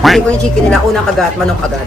Hindi ko yung chicken nila, unang kagat, manok agad.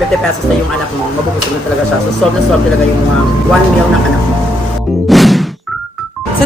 50 pesos na yung anak mo, mabubusog na talaga siya. So, solve na solve talaga yung um, one meal ng anak mo.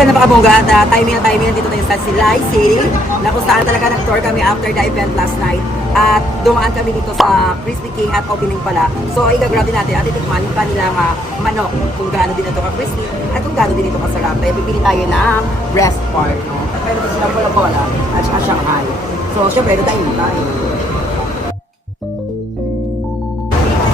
So dahil napakabongga at uh, timing na timing nandito tayo sa Silay City na kung saan talaga nag-tour kami after the event last night at dumaan kami dito sa Crispy King at opening pala. So i-grab din natin at itikman yung kanilang uh, manok kung gaano din ito ka-crispy at kung gaano din ito kasarap. Kaya pipili tayo ng breast part. No? At din silang bola-bola at saka Shanghai. So syempre, ito tayo tayo.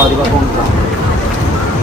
Oh, di ba bongga?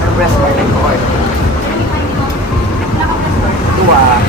Ang breast part ng order. Dua.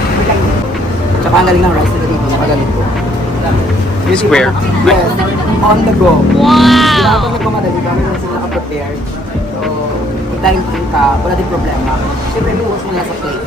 Tsaka ang galing ng rice nila dito, nakagalit ko. This where? Yes, on the go. Wow! Ginagawa ko nagmamadali kami nung sila nakaprepare. So, kung din ka, wala din problema. Siyempre, luwas mo lang sa plate.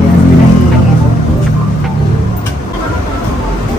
Yes.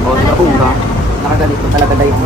Oh, bunga? Nakaganito talaga dito.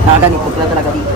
Nakaganito talaga dito.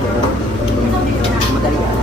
Madali yan.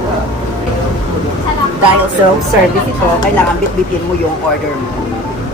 Dahil self-service ito, kailangan bit-bitin mo yung order mo.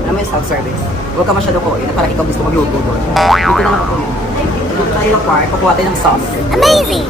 Alam mo yung self-service? Huwag ka masyado ko, na parang ikaw gusto magluto doon. Dito naman ako yun. Dito tayo ng part, kukuha tayo ng sauce. Amazing!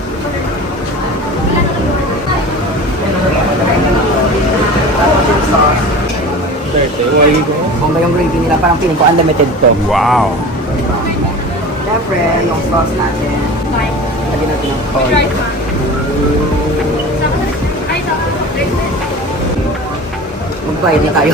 Tapos yung sauce, kung ba yung gravy nila, parang feeling ko unlimited to. Wow. Siyempre, yung sauce natin, lagyan natin ng oil. Magbayad na tayo.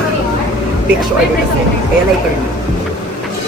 Cash order kasi. Kaya later na.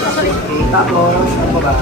Okay, tapos, ano ba ba?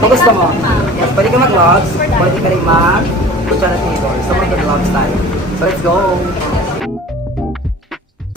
Kung gusto mo, yes, pwede ka mag-vlogs, pwede ka rin mag-kutsara tinidor. So, mag-vlogs tayo. So, let's go!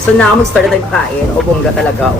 So, now, mag-start na tayo kain. O, bongga talaga, o.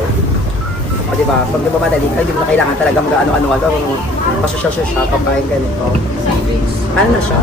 O, di ba? Pag nagmamadali ka, hindi mo na kailangan talaga mag-ano-ano. Ano, pasyasya-syasya, pagkain ganito. Ano na siya?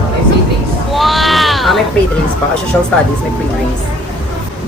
Wow! Ah, may free drinks pa. Social studies, may free drinks.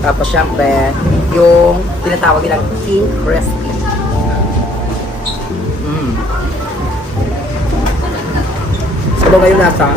Tapos, syempre, yung tinatawag nilang King Crispy. Mm. Sabog ngayon nasa.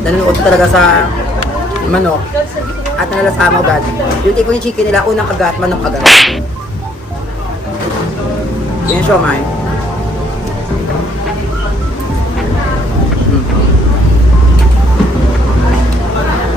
Nanonood talaga sa manok. At nalasama mo agad. Yung tipo yung chicken nila, unang kagat, manok agad. Yan siya, May.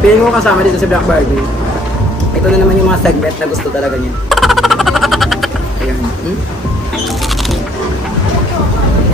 Piling ko kasama dito sa Black Barbie. Ito na naman yung mga segment na gusto talaga niya. Ayan. Hmm?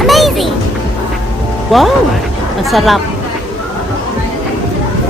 Amazing! Wow! Ang sarap.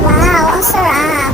Wow, ang sarap!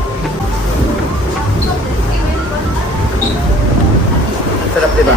Ang sarap, di ba?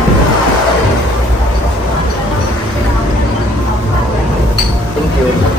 Thank you.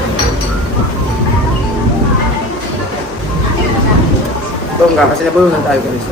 Bongga, kasi nabulunan tayo guys.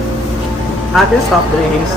Ating soft drinks.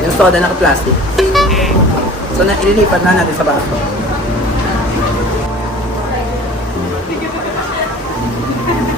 Yung soda naka-plastic. So, na ililipat na natin sa baso.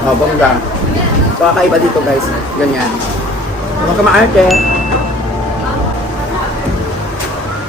Oh, bongga. So, kakaiba dito guys. Ganyan. Huwag ka maarte.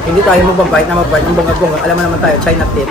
Hindi tayo magbabite na magbite ng bunga-bunga. Alam mo naman tayo, China tip.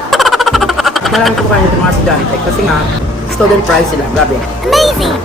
Marami ko kayo ng mga estudyante kasi nga, student price sila. Grabe. Amazing!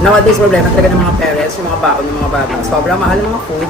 Nowadays, problema talaga ng mga parents, yung mga baon ng mga bata. Sobrang mahal ng mga food,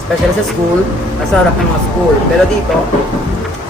especially sa school, sa harap ng mga school. Pero dito,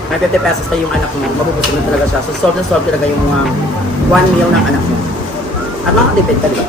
may 50 pesos na yung anak mo, mabubusog na talaga siya. So, solve na solve talaga yung um, one meal ng anak mo. At mga tipid ka, di ba?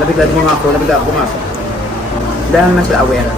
Nabigla din yung mga crew, nabigla pumasok. Dahil naman sila aware.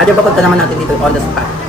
At yung papunta naman natin dito on the spot.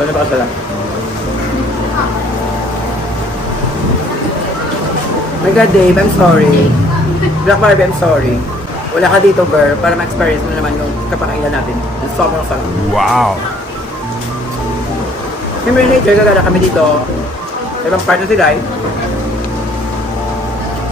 Ba na ba sila? My God, Dave, I'm sorry. Black Barbie, I'm sorry. Wala ka dito, girl, para ma-experience mo naman yung kapakailan natin. Ang sobrang sarap. Wow. Siyempre later, gagala kami dito. Ibang part na sila eh.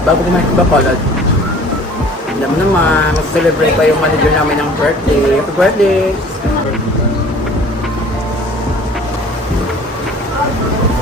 Bago kumain sa Bacolod. Alam mo naman, mag-celebrate pa yung manager namin ng birthday. Happy birthday!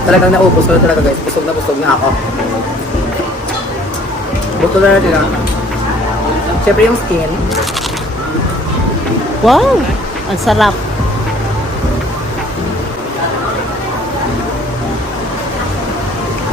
Talagang naubos ko na talaga guys. Busog na busog na ako. Buto na natin ah. Siyempre yung skin. Wow! Ang sarap.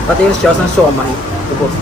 Pati yung sauce ng siomay. Ubos.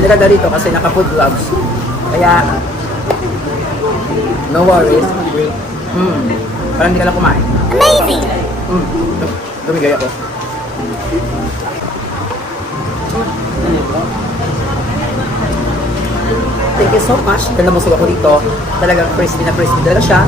Nilagay maganda dito kasi naka-food gloves. Kaya, no worries. Hmm. Parang hindi ka lang kumain. Amazing. Hmm. Dumigay ako. Thank you so much. Dahil nabusog ako dito. Talagang crispy na crispy talaga siya.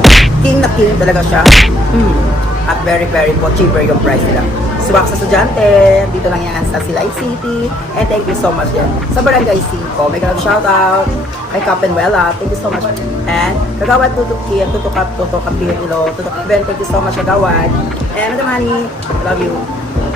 King na king talaga siya. Mm. At very, very po cheaper yung price nila. Swak sa estudyante. Dito lang yan sa Silay City. And thank you so much din sa Barangay 5. May ganang shout out kay Capenwela. Thank you so much. And kagawad tutok kiyan, tutok up, tutok up, ilo, tutok event. Thank you so much kagawad. And Madam Honey, love you.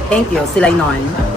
Thank you, Silay Non.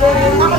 Deus.